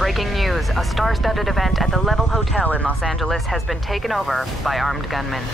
Breaking news a star studded event at the Level Hotel in Los Angeles has been taken over by armed gunmen.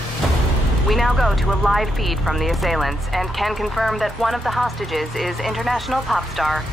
We now go to a live feed from the assailants and can confirm that one of the hostages is international pop star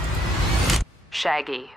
Shaggy.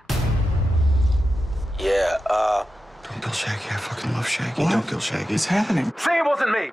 Yeah, uh, Don't kill Shaggy. I fucking love Shaggy. Don't kill Shaggy. It's happening. Say it wasn't me.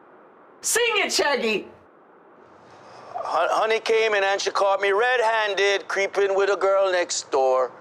Sing it, Shaggy! Hon- Honey came and she caught me red-handed, creeping with a girl next door.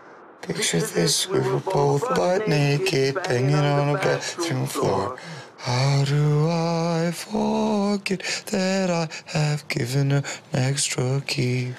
Picture this, we were both butt naked, banging on a bathroom floor. How do I forget that I have given her an extra key?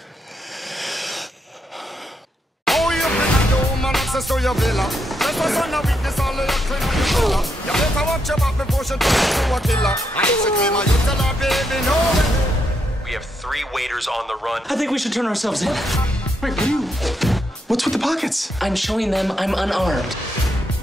Oh, you been a woman access to your villa. That's what's on the witness, all of your clean on your villa. You better watch your back before she turn into a killer. And if she claim you tell her, baby, no. We have three waiters on the run. I think we should turn ourselves in. Wait, what are you? What's with the pockets? I'm showing them I'm unarmed.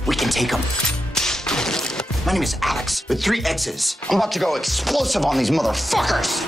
We can take them. My name is Alex with three X's. I'm about to go explosive on these motherfuckers.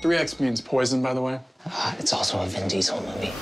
3X means poison, by the way. Ah, it's also a Vin Diesel movie.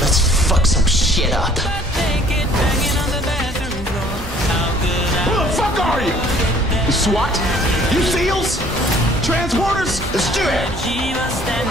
Let's fuck some shit up. Who the fuck are you? You SWAT? You SEALs? Transporters? Let's do it.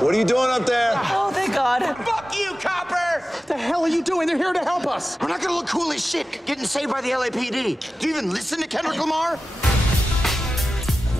What are you doing up there? Oh, thank God. Fuck you, copper. What the hell are you doing? They're here to help us. We're not gonna look cool as shit getting saved by the LAPD. Do you even listen to Kendrick Lamar?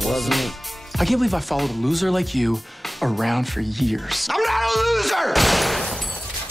Wasn't it? I can't believe I followed a loser like you around for years. I'm not a loser!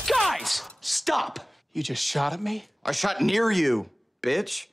Guys, stop. You just shot at me? I shot near you, bitch.